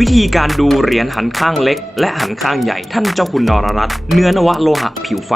วิธีการดูเหรียญหันข้างเล็ก และหันข้างใหญ่ท่านเจ้าคุณนรรัตน์เนื้อนวะโลหะผิวไฟ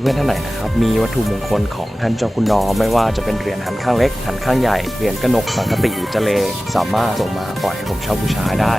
เพื่อนท่านไหนนะครับมีวัตถุมงคลของท่านเจ้าคุณนอไม่ว่าจะเป็นเหรียญหันข้างเล็ก หันข้างใหญ่ เหรียญกนกสังคติหรือจเล สามารถส่งมาปล่อยให้ผมเช่าบูชาได้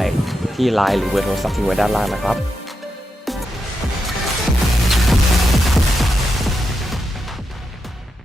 ที่ไลน์หรือเบอร์โทรศัพท์ทิ้งไว้ด้านล่างนะครับ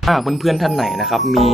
ถ้าเพื่อนๆท่านไหนนะครับ มี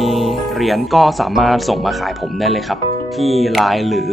เหรียญก็สามารถส่งมาขายผมได้เลยครับ ที่ไลน์หรือ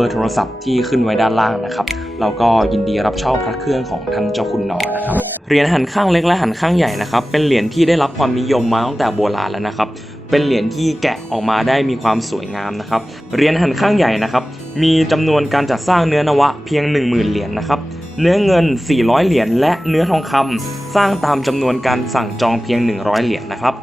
บอร์โทรศัพท์ที่ขึ้นไว้ด้านล่างนะครับเราก็ยินดีรับเช่าพระเครื่องของท่านเจ้าคุณนอนะครับเหรียญหันข้างเล็กและหันข้างใหญ่นะครับเป็นเหรียญที่ได้รับความนิยมมาตั้งแต่โบราณแล้วนะครับเป็นเหรียญที่แกะออกมาได้มีความสวยงามนะครับเหรียญหันข้างใหญ่นะครับมีจำนวนการจัดสร้างเนื้อนวะเพียง 10,000 เหรียญนะครับเนื้อเงิน 400 เหรียญและเนื้อทองคำสร้างตามจำนวนการสั่งจองเพียง 100 เหรียญนะครับ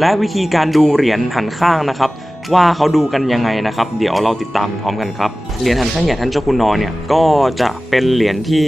และวิธีการดูเหรียญหันข้างนะครับ ว่าเขาดูกันยังไงนะครับ เดี๋ยวเราติดตามพร้อมกันครับ เหรียญหันข้างใหญ่ท่านเจ้าคุณนอเนี่ยก็จะเป็นเหรียญที่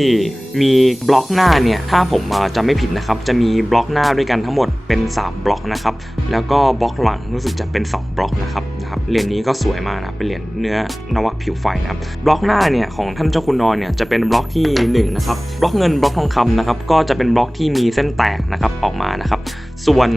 มีบล็อกหน้าเนี่ยถ้าผมจำไม่ผิดนะครับ จะมีบล็อกหน้าด้วยกันทั้งหมดเป็น 3 บล็อกนะครับ แล้วก็บล็อกหลังรู้สึกจะเป็น 2 บล็อกนะครับนะครับเหรียญนี้ก็สวยมากนะเป็นเหรียญเนื้อนวะผิวไฟนะครับบล็อกหน้าเนี่ยของท่านเจ้าคุณนอเนี่ยจะเป็นบล็อกที่1นะครับบล็อกเงินบล็อกทองคำนะครับก็จะเป็นบล็อกที่มีเส้นแตกนะครับออกมานะครับ ส่วน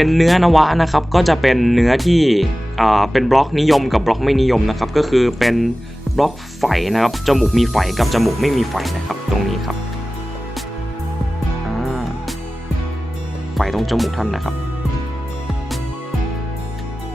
เป็นเนื้อนวะนะครับ ก็จะเป็นเนื้อที่เป็นบล็อกนิยมกับบล็อกไม่นิยมนะครับ ก็คือเป็นบล็อกไฝนะครับ จมูกมีไฝกับจมูกไม่มีไฝนะครับ ตรงนี้ครับไฝตรงจมูกท่านนะครับ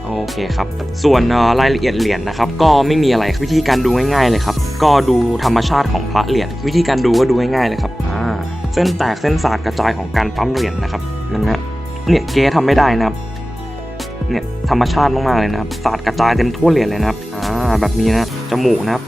โอเคครับ ส่วนรายละเอียดเหรียญนะครับ ก็ไม่มีอะไรวิธีการดูง่ายๆเลยครับ ก็ดูธรรมชาติของพระเหรียญวิธีการดูก็ดูง่ายๆเลยครับเส้นแตกเส้นสาดกระจายของการปั๊มเหรียญนะครับนั่นนะ เนี่ยเก๊ทำไม่ได้นะครับ เนี่ยธรรมชาติมากๆเลยนะครับ สาดกระจายเต็มทั่วเหรียญเลยนะครับ อ่าแบบนี้นะจมูกนะครับ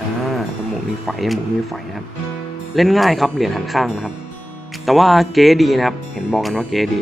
อ่าจมูกมีไฝจมูกมีไฝนะครับ เล่นง่ายครับเหรียญหันข้างนะครับ แต่ว่าเกดีนะครับ เห็นบอกกันว่าเกดี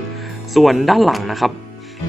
ส่วนด้านหลังนะครับ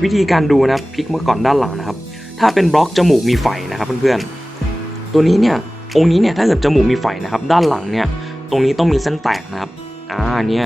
วิธีการดูนะครับพลิกมาก่อนด้านหลังนะครับ ถ้าเป็นบล็อกจมูกมีไฝนะครับเพื่อนๆ ตัวนี้เนี่ยองค์นี้เนี่ยถ้าเกิดจมูกมีไฝนะครับ ด้านหลังเนี่ยตรงนี้ต้องมีเส้นแตกนะครับ อ่าเนี่ย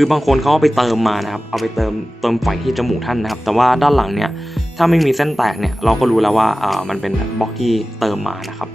คือบางคนเขาเอาไปเติมมานะครับ เอาไปเติมเติมไฝที่จมูกท่านนะครับ แต่ว่าด้านหลังเนี่ยถ้าไม่มีเส้นแตกเนี่ยเราก็รู้แล้วว่าอ่ามันเป็นบล็อกที่เติมมานะครับ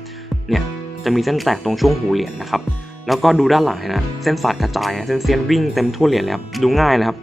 เนี่ยจะมีเส้นแตกตรงช่วงหูเหรียญนะครับ แล้วก็ดูด้านหลังนะเส้นสาดกระจายนะเส้นเซียนวิ่งเต็มทั่วเหรียญเลยครับดูง่ายเลยครับ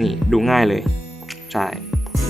นี่ดูง่ายเลยใช่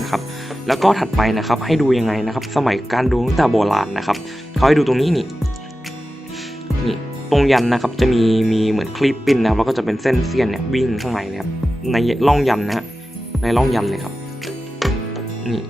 นะครับแล้วก็ถัดไปนะครับให้ดูยังไงนะครับ สมัยการดูตั้งแต่โบราณนะครับเขาให้ดูตรงนี้นี่ ตรงยันนะครับจะมีมีเหมือนคลิปปิ้นนะครับแล้วก็จะเป็นเส้นเสี้ยนเนี่ยวิ่งข้างในเลยครับในร่องยันนะฮะในร่องยันเลยครับ นี่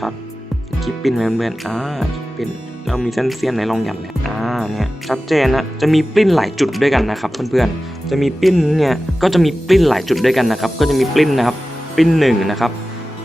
ชัดๆคลิปปิ้นเพื่อนๆอ่าคลิปปิ้นแล้วมีเส้นเสี้ยนในร่องยันเลยอ่าเนี่ยชัดเจนนะจะมีปิ้นหลายจุดด้วยกันนะครับเพื่อนๆจะมีปิ้นเนี่ยก็จะมีปิ้นหลายจุดด้วยกันนะครับก็จะมีปิ้นนะครับปิ้นหนึ่งนะครับ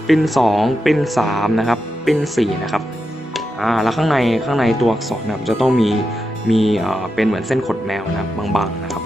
ปิ้น2ปิ้น3นะครับปิ้น4นะครับอ่าแล้วข้างในข้างในตัวอักษรนะครับจะต้องมี มีเป็นเหมือนเส้นขดแมวนะครับบางๆนะครับ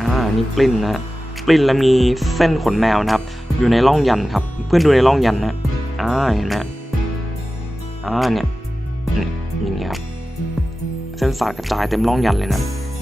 อ่านี่ปลิ้นนะปลิ้นแล้วมีเส้นขนแมวนะครับ อยู่ในร่องยันครับ เพื่อนดูในร่องยันนะอ่าเห็นไหมอ่าเนี่ยเนี่ยอย่างเงี้ยครับเส้นสาดกระจายเต็มร่องยันเลยนะ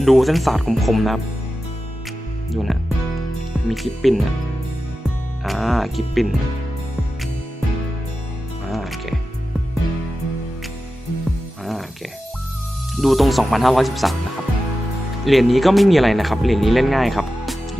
ดูเส้นสาดคมๆนะครับ ดูนะ มีคลิปปิ้นนะอ่าคลิปปิ้น ดูตรง 2513 นะครับ เหรียญนี้ก็ไม่มีอะไรนะครับ เหรียญนี้เล่นง่ายครับ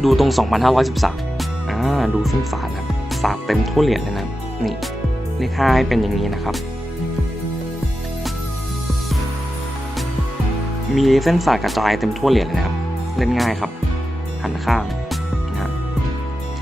ดูตรง 2513 อ่า ดูเส้นสาดนะสาดเต็มทั่วเหรียญเลยนะ นี่เลขห้าให้เป็นอย่างนี้นะครับ มีเส้นสาดกระจายเต็มทั่วเหรียญเลยนะครับ เล่นง่ายครับ หันข้างนะฮะ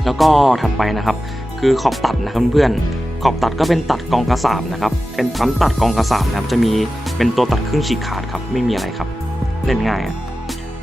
แล้วก็ถัดไปนะครับ คือขอบตัดนะครับเพื่อนๆขอบตัดก็เป็นตัดกองกระสาบนะครับ เป็นปั๊มตัดกองกระสาบนะครับ จะมี เป็นตัวตัดครึ่งฉีกขาดครับ ไม่มีอะไรครับ เล่นง่ายอะ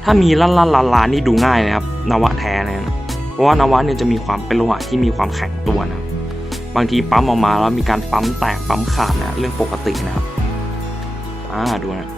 ถ้ามีลั่นลั่นลานลานนี่ดูง่ายนะครับ นวะแท้นะเพราะว่านวะเนี่ยจะมีความเป็นโลหะที่มีความแข็งตัวนะบบางทีปั๊มออกมาแล้วมีการปั๊มแตกปั๊มขาดนะเรื่องปกตินะครับอ่าดูนะ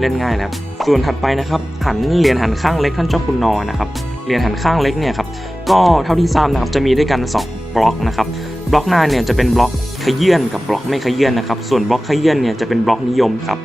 เล่นง่ายนะครับ ส่วนถัดไปนะครับ หันเหรียญหันข้างเล็กท่านเจ้าคุณนอนะครับเหรียญหันข้างเล็กเนี่ยครับก็เท่าที่ทราบนะครับจะมีด้วยกัน 2 บล็อกนะครับบล็อกหน้าเนี่ยจะเป็นบล็อก ขยื่นกับบล็อกไม่ขยื่นนะครับ ส่วนบล็อกขยื่นเนี่ยจะเป็นบล็อกนิยมครับ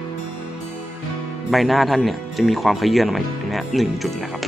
ใบหน้าท่านเนี่ยจะมีความขยื่นออกมาเห็นไหมหนึ่งจุดนะครับ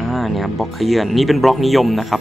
อ่าเนี่ยบล็อกขยื่นนี่เป็นบล็อกนิยมนะครับ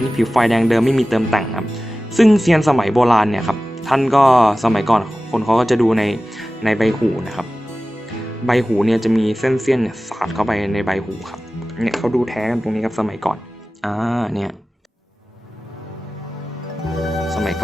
นี่ผิวไฟแดงเดิมไม่มีเติมแต่งครับ ซึ่งเซียนสมัยโบราณเนี่ยครับท่านก็สมัยก่อนคนเขาก็จะดูในในใบหูนะครับ ใบหูเนี่ยจะมีเส้นเสี้ยนเนี่ยสาดเข้าไปในใบหูครับเนี่ยเขาดูแท้กันตรงนี้ครับสมัยก่อนอ่าเนี่ย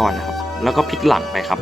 ก่อนนะครับ แล้วก็พลิกหลังไปครับ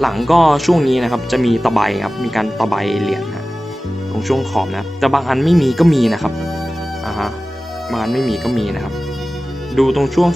หลังก็ช่วงนี้นะครับจะมีตะไบครับมีการตะไบเหรียญนะตรงช่วงขอบนะแต่บางอันไม่มีก็มีนะครับอ่าฮะบางอันไม่มีก็มีนะครับ ดูตรงช่วง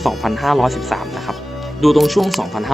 2513 นะครับ ดูตรงช่วง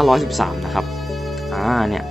2513 นะครับอ่าเนี่ย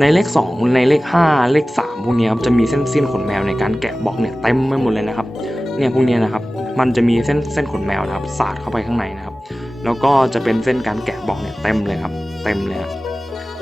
ในเลข 2 ในเลข 5 เลข 3 พวกนี้ครับจะมีเส้นเส้นขนแมวในการแกะบล็อกเนี่ยเต็มไปหมดเลยนะครับเนี่ยพวกนี้นะครับ มันจะมีเส้นเส้นขนแมวนะครับสาดเข้าไปข้างในนะครับ แล้วก็จะเป็นเส้นการแกะบล็อกเนี่ยเต็มเลยครับ เต็มเลย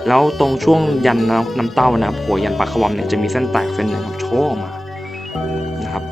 แล้วตรงช่วงยันน้ำเต้านะครับหัวยันปลาขวำเนี่ยจะมีเส้นแตกเส้นหนึงครับโชว์ออกมานะครับ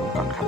ดูก่อนครับ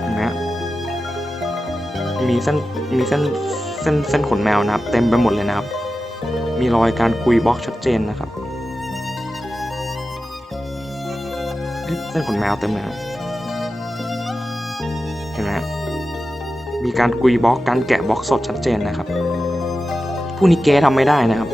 เห็นไหมฮะมีเส้นมีเส้นเส้นเส้นขนแมวนะครับ เต็มไปหมดเลยนะครับ มีรอยการกุยบล็อกชัดเจนนะครับ เส้นขนแมวเต็มเลยเห็นไหมมีการกุยบล็อกการแกะบล็อกสดชัดเจนนะครับผู้นี้เก๊ทำไม่ได้นะครับ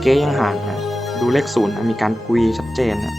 เก๊ยังห่างนะดูเลขศูนย์นะมีการกุยชัดเจนนะ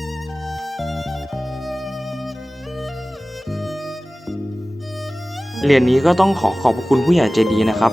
เหรียญนี้ก็ต้องขอขอบพระคุณผู้ใหญ่ใจดีนะครับ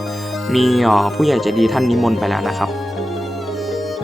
มีผู้ใหญ่ใจดีท่านนิมนต์ไปแล้วนะครับ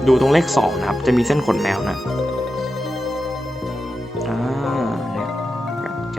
ดูตรงเลขสองนะครับ จะมีเส้นขนแมวนะ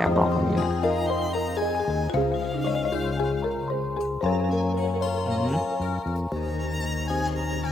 แกะบล็อกตรงนี้นะอือหือ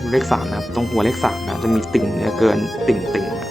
ดูเลขสามนะครับ ตรงหัวเลขสามนะจะมีติ่งเนื้อเกินติ่งติ่งนะ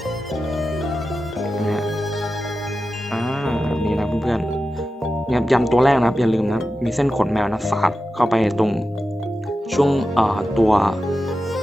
นไหมฮะอ่าแบบนี้นะเพื่อนๆเนี่ยยันตัวแรกนะครับ อย่าลืมนะมีเส้นขนแมวนะสาดเข้าไปตรงช่วงเอ่อตัว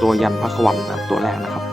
ตัวยันพระขวัญนะตัวแรกนะครับ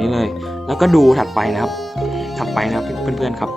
นี้เลย แล้วก็ดูถัดไปนะครับ ถัดไปนะครับเพื่อนๆครับ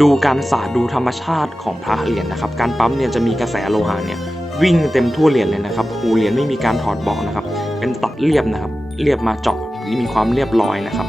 ดูการศาสาดดูธรรมชาติของพระเหรียญนะครับ การปั๊มเนี่ยจะมีกระแสโลหะเนี่ยวิ่งเต็มทั่วเหรียญเลยนะครับหูเหรียญไม่มีการถอดบอกนะครับ เป็นตัดเรียบนะครับ เรียบมาเจาะมีความเรียบร้อยนะครับ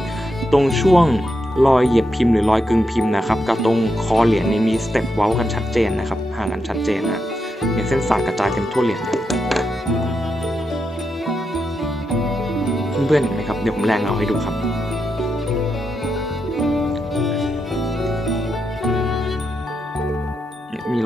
ตรงช่วงรอยเหยียบพิมพ์หรือรอยกึ่งพิมพ์นะครับกับตรงคอเหรียญนี่มีสเต็ปเว้ากันชัดเจนนะครับห่างกันชัดเจนนะเนี่ยเส้นสายกระจายเต็มทั่วเหรียญเลยเพื่อนๆเห็นไหมครับเดี๋ยวผมแรงเอาให้ดูครับ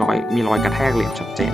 รอยมีรอยกระแทกเหรียญชัดเจน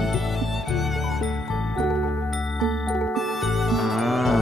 อ่า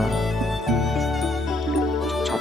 ชัด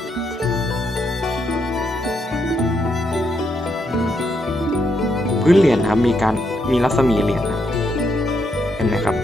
อืมพื้นเหรียญนะครับมีการมีรัศมีเหรียญนะเห็นไหมครับ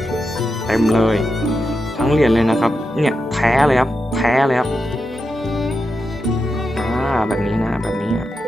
เต็มเลย ทั้งเหรียญเลยนะครับ เนี่ยแท้เลยครับแท้เลยครับอ่าแบบนี้นะแบบนี้อะเนี่ย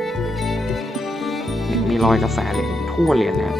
มีรอยกระแสเหรียญทั่วเหรียญเลยครับ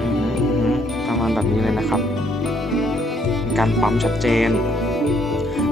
อืมประมาณแบบนี้เลยนะครับ การปั๊มชัดเจน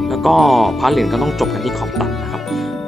แล้วก็พระเหรียญก็ต้องจบกันที่ขอบตัดนะครับ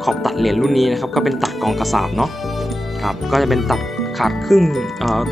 ขอบตัดเหรียญรุ่นนี้นะครับ ก็เป็นตัดกองกระสาบเนาะครับก็จะเป็นตัดขาดครึ่ง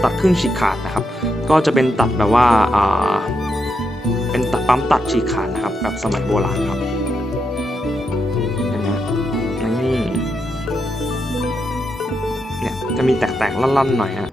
ตัดครึ่งฉีกขาดนะครับ ก็จะเป็นตัดแบบว่าอ่าเป็นตัดปั๊มตัดฉีกขาดนะครับ แบบสมัยโบราณครับ จะมีแตกๆลั่นๆหน่อยฮะ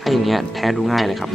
ถ้าอย่างเงี้ยแท้ดูง่ายเลยครับ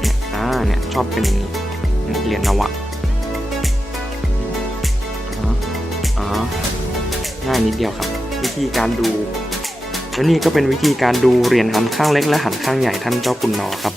เนี่ยอ่าเนี่ยชอบเป็นอย่างนี้เหรียญนวะอ๋อง่ายนิดเดียวครับ วิธีการดู และนี่ก็เป็นวิธีการดูเหรียญหันข้างเล็กและหันข้างใหญ่ท่านเจ้าคุณนอครับ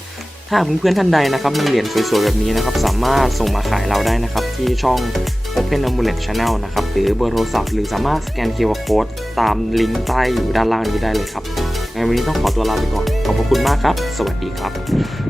ถ้าเพื่อนๆท่านใดนะครับมีเหรียญสวยๆแบบนี้นะครับสามารถส่งมาขายเราได้นะครับที่ช่อง Open Amulet Channel นะครับหรือเบอร์โทรศัพท์หรือสามารถสแกน QR Code ตามลิงก์ใต้อยู่ด้านล่างนี้ได้เลยครับในวันนี้ต้องขอตัวลาไปก่อน ขอบพระคุณมากครับ สวัสดีครับ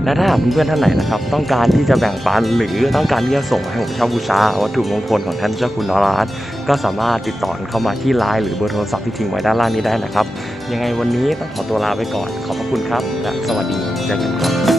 และถ้าเพื่อนๆท่านไหนนะครับ ต้องการที่จะแบ่งปันหรือต้องการที่จะส่งให้ผมเช่าบูชาวัตถุมงคลของท่านเจ้าคุณนรัตน์ก็สามารถติดต่อเข้ามาที่ไลน์หรือเบอร์โทรศัพท์ที่ทิ้งไว้ด้านล่างนี้ได้นะครับ ยังไงวันนี้ต้องขอตัวลาไปก่อน ขอบพระคุณครับและสวัสดีเจอกันครับ